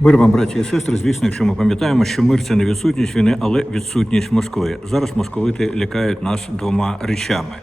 Мир вам, браті і сестри. Звісно, якщо ми пам'ятаємо, що мир це не відсутність війни, але відсутність Москви. Зараз московити лякають нас двома речами.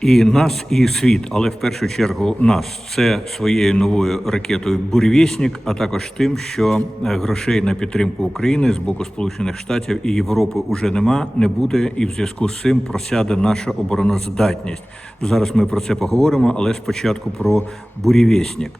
І нас, і світ, але в першу чергу нас. Це своєю новою ракетою Буревісник, а також тим, що е, грошей на підтримку України з боку Сполучених Штатів і Європи уже нема, не буде, і в зв'язку з цим просяде наша обороноздатність. Зараз ми про це поговоримо, але спочатку про Буревісник.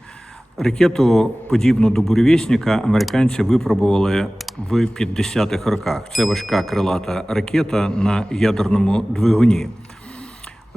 Ракету, подібну до буревісника, американці випробували в 50-х роках. Це важка крилата ракета на ядерному двигуні.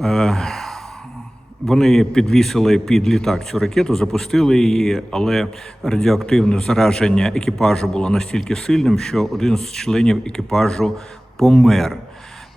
Е, Вони підвісили під літак цю ракету, запустили її, але радіоактивне зараження екіпажу було настільки сильним, що один з членів екіпажу помер.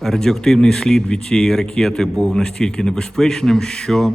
Радіоактивний слід від цієї ракети був настільки небезпечним, що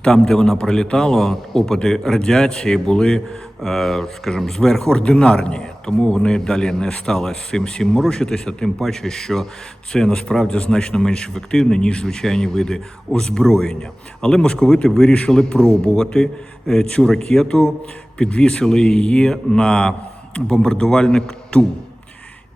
там, де вона пролітала, опади радіації були, е, скажімо, зверхординарні, тому вони далі не стали з цим всім морочитися, тим паче, що це насправді значно менш ефективне, ніж звичайні види озброєння. Але московити вирішили пробувати е, цю ракету, підвісили її на бомбардувальник Ту.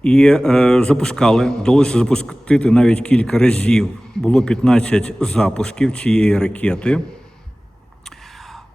І е, запускали, вдалося запустити навіть кілька разів. Було 15 запусків цієї ракети.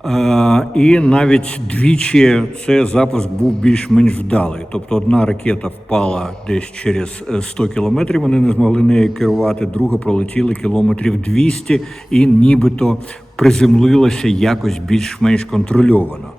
Е, і навіть двічі цей запуск був більш-менш вдалий. Тобто одна ракета впала десь через е, 100 кілометрів, вони не змогли нею керувати, друга пролетіла кілометрів 200 і нібито приземлилася якось більш-менш контрольовано.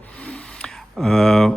Е,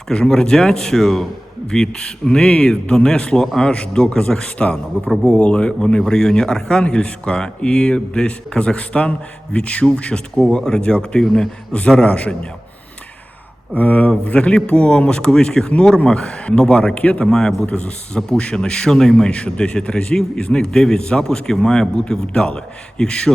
скажімо, радіацію від неї донесло аж до Казахстану. Випробовували вони в районі Архангельська, і десь Казахстан відчув частково радіоактивне зараження. Е, Взагалі, по московицьких нормах нова ракета має бути запущена щонайменше 10 разів, із них 9 запусків має бути вдалих. Якщо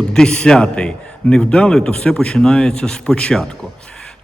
10-й невдалий, то все починається спочатку.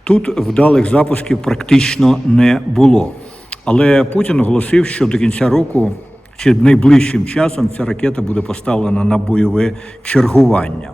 Тут вдалих запусків практично не було. Але Путін оголосив, що до кінця року чи найближчим часом ця ракета буде поставлена на бойове чергування.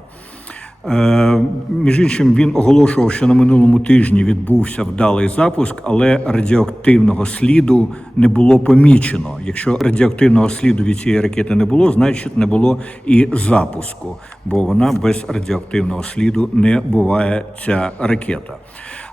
Е, Між іншим, він оголошував, що на минулому тижні відбувся вдалий запуск, але радіоактивного сліду не було помічено. Якщо радіоактивного сліду від цієї ракети не було, значить не було і запуску, бо вона без радіоактивного сліду не буває ця ракета.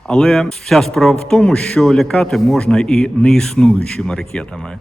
Але вся справа в тому, що лякати можна і неіснуючими ракетами.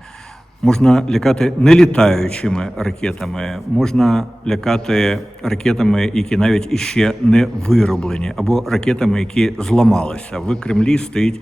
Можна лякати нелітаючими ракетами, можна лякати ракетами, які навіть іще не вироблені, або ракетами, які зламалися. В Кремлі стоїть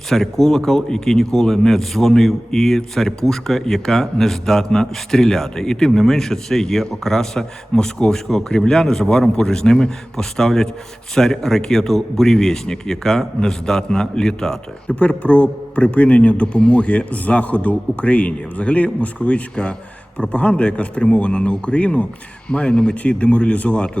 цар колокол, який ніколи не дзвонив, і цар пушка, яка не здатна стріляти. І тим не менше, це є окраса московського Кремля. Незабаром поруч з ними поставлять цар ракету Бурєвєснік, яка не здатна літати. Тепер про припинення допомоги Заходу Україні. Взагалі, московицька пропаганда, яка спрямована на Україну, має на меті деморалізувати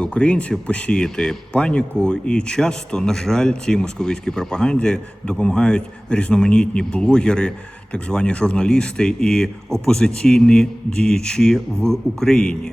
українців, посіяти паніку. І часто, на жаль, цій московицькій пропаганді допомагають різноманітні блогери, так звані журналісти і опозиційні діячі в Україні.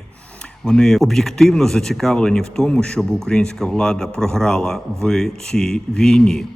Вони об'єктивно зацікавлені в тому, щоб українська влада програла в цій війні.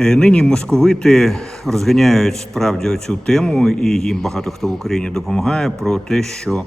Е, Нині московити розганяють справді цю тему, і їм багато хто в Україні допомагає про те, що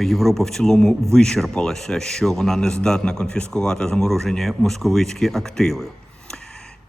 Європа в цілому вичерпалася, що вона не здатна конфіскувати заморожені московицькі активи.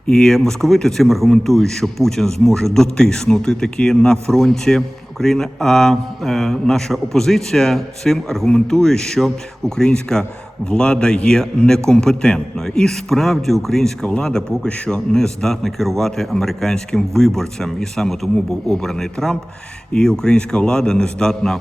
І московити цим аргументують, що Путін зможе дотиснути такі на фронті України. А е, наша опозиція цим аргументує, що українська влада є некомпетентною. І справді українська влада поки що не здатна керувати американським виборцем. І саме тому був обраний Трамп, і українська влада не здатна.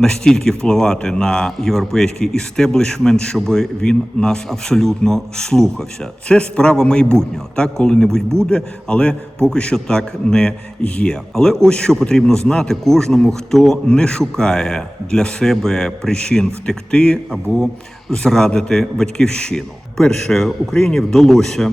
Настільки впливати на європейський істеблішмент, щоб він нас абсолютно слухався. Це справа майбутнього. Так коли-небудь буде, але поки що так не є. Але ось що потрібно знати кожному, хто не шукає для себе причин втекти або зрадити батьківщину. Перше, Україні вдалося.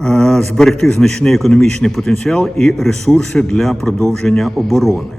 е, Зберегти значний економічний потенціал і ресурси для продовження оборони.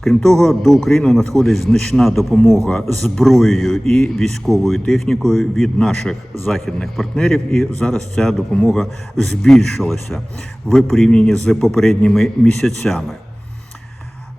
Крім того, до України надходить значна допомога зброєю і військовою технікою від наших західних партнерів, і зараз ця допомога збільшилася в порівнянні з попередніми місяцями.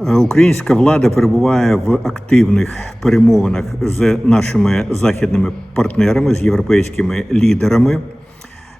Е, Українська влада перебуває в активних перемовинах з нашими західними партнерами, з європейськими лідерами.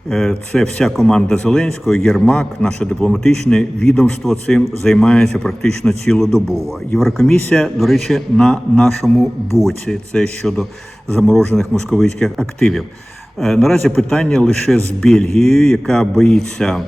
Е, Це вся команда Зеленського, Єрмак, наше дипломатичне відомство цим займається практично цілодобово. Єврокомісія, до речі, на нашому боці. Це щодо заморожених московицьких активів. Е, Наразі питання лише з Бельгією, яка боїться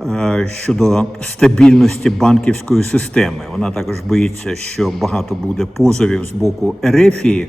е, щодо стабільності банківської системи. Вона також боїться, що багато буде позовів з боку Ерефії,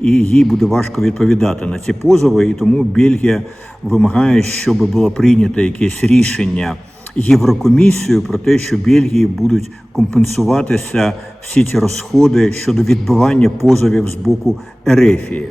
і їй буде важко відповідати на ці позови. І тому Бельгія вимагає, щоб було прийнято якесь рішення Єврокомісією про те, що Бельгії будуть компенсуватися всі ці розходи щодо відбивання позовів з боку Ерефії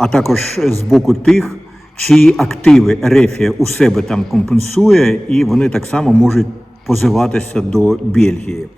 а також з боку тих, чиї активи Ерефія у себе там компенсує, і вони так само можуть позиватися до Бельгії.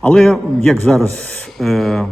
Але як зараз е,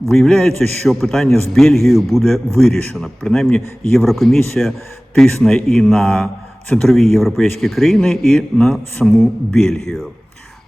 виявляється, що питання з Бельгією буде вирішено. Принаймні, Єврокомісія тисне і на центрові європейські країни, і на саму Бельгію.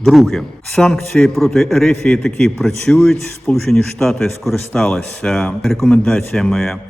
Друге, санкції проти Ерефії таки працюють. Сполучені Штати скористалися рекомендаціями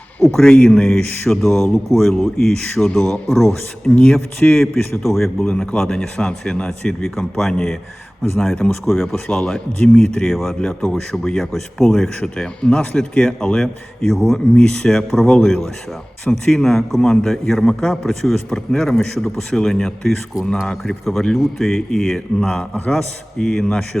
України щодо Лукойлу і щодо Роснефті. Після того як були накладені санкції на ці дві компанії, ви знаєте, Московія послала Дімітрієва для того, щоб якось полегшити наслідки, але його місія провалилася. Санкційна команда Єрмака працює з партнерами щодо посилення тиску на криптовалюти і на газ. І наші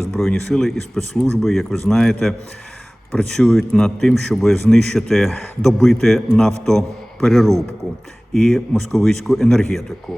збройні сили і спецслужби, як ви знаєте працюють над тим, щоб знищити, добити нафтопереробку і московицьку енергетику.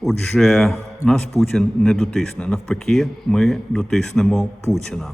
Отже, нас Путін не дотисне. Навпаки, ми дотиснемо Путіна.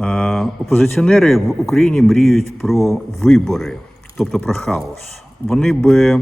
Е, Опозиціонери в Україні мріють про вибори, тобто про хаос. Вони би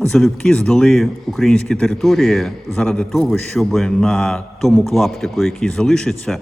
залюбки здали українські території заради того, щоб на тому клаптику, який залишиться,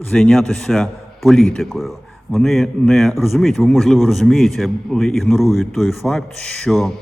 зайнятися політикою. Вони не розуміють, ви можливо розумієте, але ігнорують той факт, що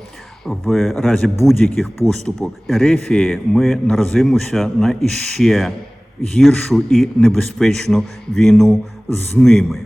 в разі будь-яких поступок Ерефії ми наразимося на іще гіршу і небезпечну війну з ними.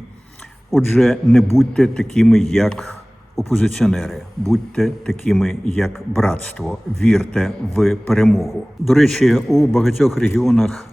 Отже, не будьте такими, як опозиціонери, будьте такими, як братство. Вірте в перемогу. До речі, у багатьох регіонах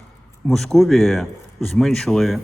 Московії зменшили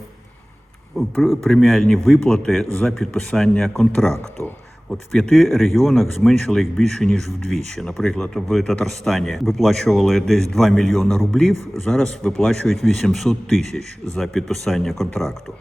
преміальні виплати за підписання контракту. От в п'яти регіонах зменшили їх більше ніж вдвічі. Наприклад, в Татарстані виплачували десь 2 мільйони рублів. Зараз виплачують 800 тисяч за підписання контракту.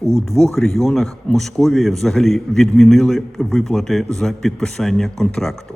У двох регіонах Московії взагалі відмінили виплати за підписання контракту.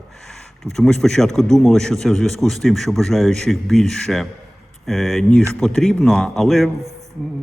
Тобто, ми спочатку думали, що це в зв'язку з тим, що бажаючих більше е, ніж потрібно, але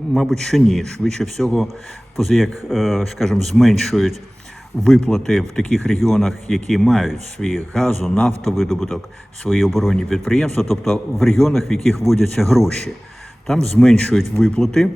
мабуть, що ні. Швидше всього, поза як, е, скажімо, зменшують виплати в таких регіонах, які мають свій газу, нафтовидобуток, свої оборонні підприємства, тобто в регіонах, в яких вводяться гроші. Там зменшують виплати,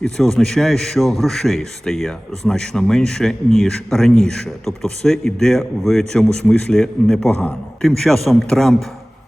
і це означає, що грошей стає значно менше ніж раніше. Тобто, все іде в цьому смислі непогано. Тим часом Трамп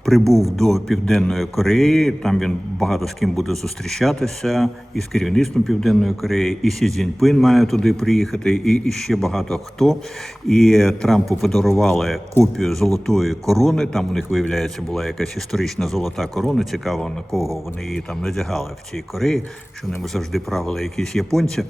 прибув до Південної Кореї. Там він багато з ким буде зустрічатися і з керівництвом Південної Кореї, і Сі Цзіньпин має туди приїхати, і, ще багато хто. І Трампу подарували копію золотої корони. Там у них виявляється була якась історична золота корона. Цікаво на кого вони її там надягали в цій Кореї, що ними завжди правили якісь японці.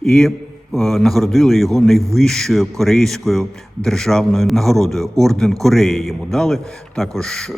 І нагородили його найвищою корейською державною нагородою. Орден Кореї йому дали. Також е,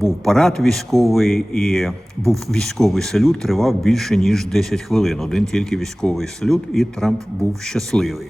був парад військовий і був військовий салют. Тривав більше ніж 10 хвилин. Один тільки військовий салют, і Трамп був щасливий.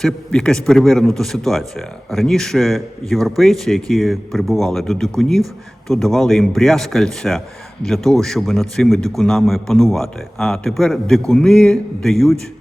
Це якась перевернута ситуація. Раніше європейці, які прибували до дикунів, то давали їм брязкальця для того, щоб над цими дикунами панувати. А тепер дикуни дають е,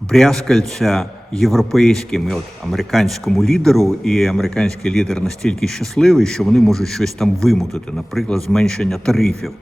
брязкальця європейським і от американському лідеру, і американський лідер настільки щасливий, що вони можуть щось там вимутити, наприклад, зменшення тарифів.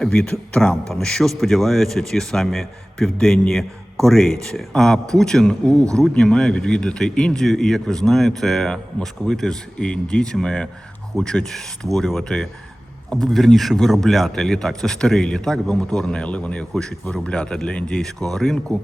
від Трампа. На що сподіваються ті самі південні корейці? А Путін у грудні має відвідати Індію, і як ви знаєте, московити з індійцями хочуть створювати або вірніше виробляти літак. Це старий літак, двомоторний, але вони його хочуть виробляти для індійського ринку.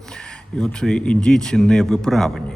І от індійці не виправні.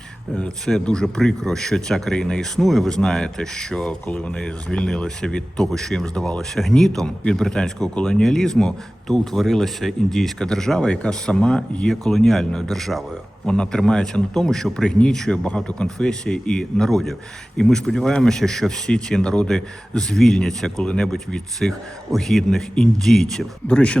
Е, Це дуже прикро, що ця країна існує. Ви знаєте, що коли вони звільнилися від того, що їм здавалося гнітом від британського колоніалізму, то утворилася індійська держава, яка сама є колоніальною державою. Вона тримається на тому, що пригнічує багато конфесій і народів. І ми сподіваємося, що всі ці народи звільняться коли-небудь від цих огідних індійців. До речі,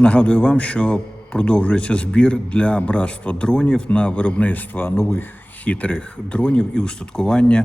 нагадую вам, що продовжується збір для братства дронів на виробництво нових хитрих дронів і устаткування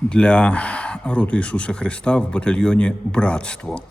для роти Ісуса Христа в батальйоні Братство.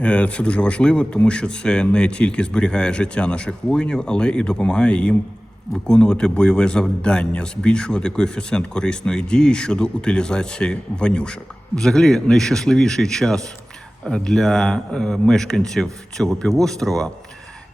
Е, Це дуже важливо, тому що це не тільки зберігає життя наших воїнів, але і допомагає їм виконувати бойове завдання, збільшувати коефіцієнт корисної дії щодо утилізації ванюшок. Взагалі, найщасливіший час е, для е, мешканців цього півострова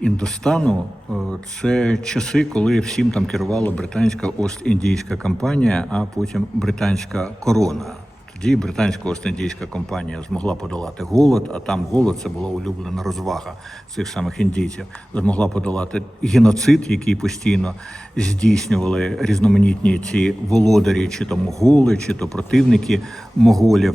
Індостану е, це часи, коли всім там керувала британська Ост-Індійська компанія, а потім британська корона. Тоді британська Ост-Індійська компанія змогла подолати голод, а там голод це була улюблена розвага цих самих індійців. Змогла подолати геноцид, який постійно здійснювали різноманітні ці володарі, чи то моголи, чи то противники моголів.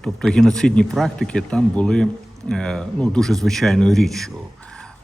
Тобто геноцидні практики там були е, ну, дуже звичайною річчю.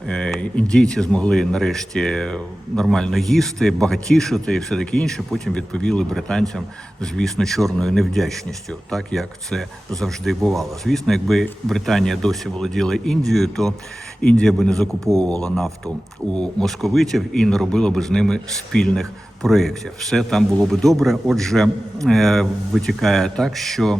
Е, Індійці змогли нарешті нормально їсти, багатішати і все таке інше. Потім відповіли британцям, звісно, чорною невдячністю, так як це завжди бувало. Звісно, якби Британія досі володіла Індією, то Індія би не закуповувала нафту у московитів і не робила би з ними спільних проєктів. Все там було би добре. Отже, е, витікає так, що.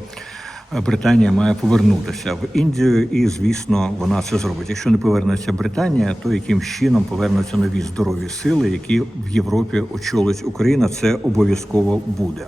Британія має повернутися в Індію, і звісно, вона це зробить. Якщо не повернеться Британія, то яким чином повернуться нові здорові сили, які в Європі очолить Україна. Це обов'язково буде.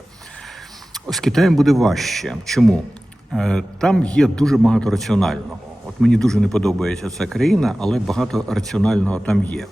З Китаєм буде важче. Чому? Е, Там є дуже багато раціонального. От мені дуже не подобається ця країна, але багато раціонального там є.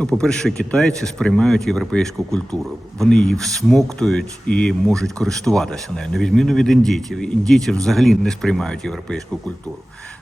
Ну, по-перше, китайці сприймають європейську культуру. Вони її всмоктують і можуть користуватися нею, на відміну від індійців. Індійці взагалі не сприймають європейську культуру.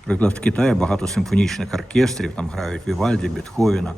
Наприклад, в Китаї багато симфонічних оркестрів, там грають Вівальді, Бетховена,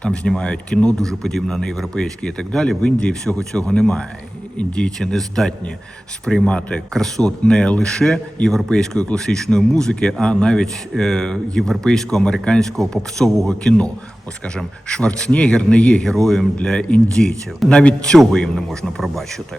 там знімають кіно дуже подібне на європейське і так далі. В Індії всього цього немає. Індійці не здатні сприймати красот не лише європейської класичної музики, а навіть е, європейсько-американського попсового кіно. О, скажімо, Шварценеггер не є героєм для індійців. Навіть цього їм не можна пробачити.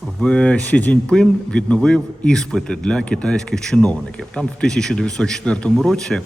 В Сі Цзіньпин відновив іспити для китайських чиновників. Там в 1904 році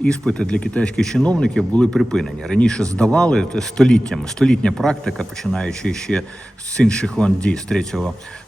іспити для китайських чиновників були припинені. Раніше здавали століттями, столітня практика, починаючи ще з Цин Шихуанді з 3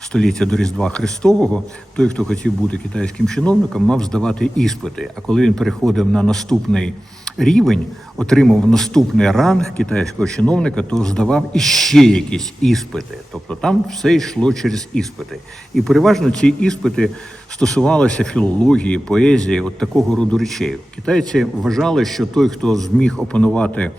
століття до Різдва Христового. Той, хто хотів бути китайським чиновником, мав здавати іспити. А коли він переходив на наступний рівень, отримав наступний ранг китайського чиновника, то здавав іще якісь іспити. Тобто там все йшло через іспити. І переважно ці іспити стосувалися філології, поезії, от такого роду речей. Китайці вважали, що той, хто зміг опанувати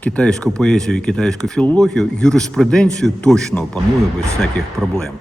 китайську поезію і китайську філологію, юриспруденцію точно опанує без всяких проблем.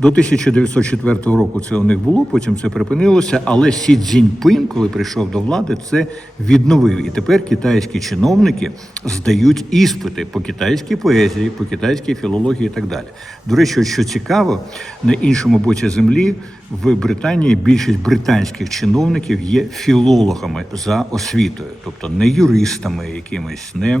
До 1904 року це у них було, потім це припинилося. Але Сі Цзіньпин, коли прийшов до влади, це відновив. І тепер китайські чиновники здають іспити по китайській поезії, по китайській філології і так далі. До речі, що цікаво, на іншому боці землі в Британії більшість британських чиновників є філологами за освітою, тобто не юристами, якимись, не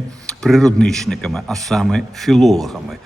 природничниками, а саме філологами.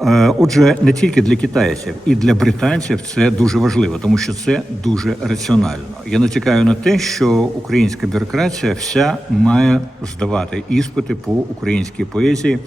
Е, Отже, не тільки для китайців, і для британців це дуже важливо, тому що це дуже раціонально. Я натякаю на те, що українська бюрократія вся має здавати іспити по українській поезії,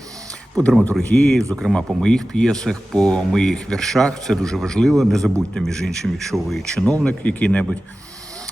по драматургії, зокрема по моїх п'єсах, по моїх віршах. Це дуже важливо. Не забудьте, між іншим, якщо ви чиновник, який-небудь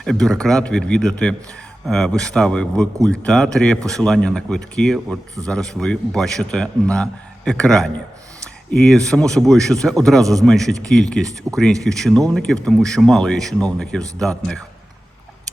бюрократ, відвідати е, вистави в культатрі, посилання на квитки. От зараз ви бачите на екрані. І само собою, що це одразу зменшить кількість українських чиновників, тому що мало є чиновників здатних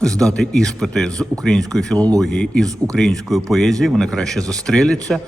здати іспити з української філології і з української поезії, вони краще застреляться.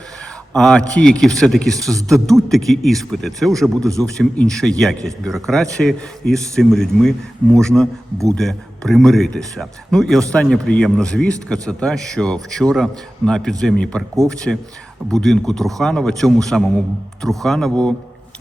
А ті, які все-таки здадуть такі іспити, це вже буде зовсім інша якість бюрократії, і з цими людьми можна буде примиритися. Ну і остання приємна звістка це та, що вчора на підземній парковці будинку Труханова, цьому самому Труханову,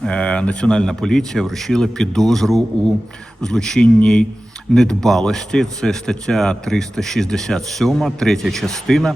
е, національна поліція вручила підозру у злочинній недбалості. Це стаття 367, третя частина. Е,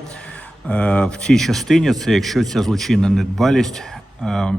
В цій частині це якщо ця злочинна недбалість е,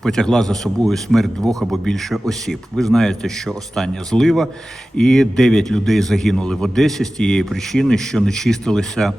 потягла за собою смерть двох або більше осіб. Ви знаєте, що остання злива, і дев'ять людей загинули в Одесі з тієї причини, що не чистилися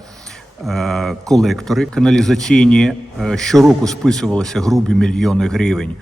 колектори каналізаційні. Е, Щороку списувалися грубі мільйони гривень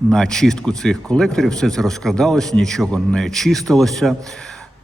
на чистку цих колекторів. Все це розкрадалося, нічого не чистилося.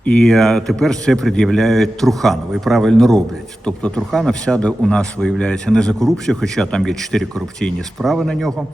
І е, тепер це пред'являють Труханову і правильно роблять. Тобто Труханов сяде у нас, виявляється, не за корупцію, хоча там є чотири корупційні справи на нього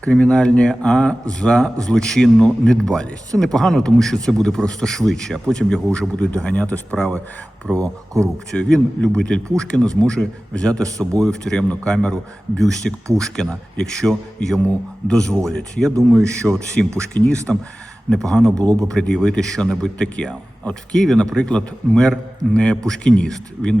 кримінальні, а за злочинну недбалість. Це непогано, тому що це буде просто швидше, а потім його вже будуть доганяти справи про корупцію. Він, любитель Пушкіна, зможе взяти з собою в тюремну камеру бюстик Пушкіна, якщо йому дозволять. Я думаю, що всім пушкіністам непогано було би пред'явити щонебудь таке. От в Києві, наприклад, мер не пушкініст, він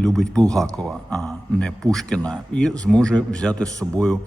любить Булгакова, а не Пушкіна, і зможе взяти з собою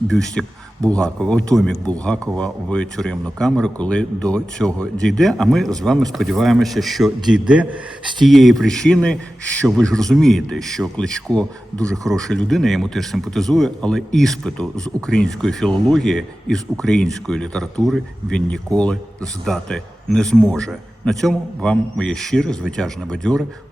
бюстик Булгакова, отомік Булгакова в тюремну камеру, коли до цього дійде. А ми з вами сподіваємося, що дійде з тієї причини, що ви ж розумієте, що Кличко дуже хороша людина, я йому теж симпатизую, але іспиту з української філології і з української літератури він ніколи здати не зможе. На цьому вам моє щире, звитяжне бадьоре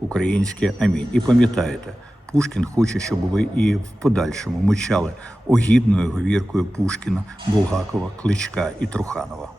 українське амінь. І пам'ятаєте. Пушкін хоче, щоб ви і в подальшому мочали огідною говіркою Пушкіна, Булгакова, Кличка і Труханова.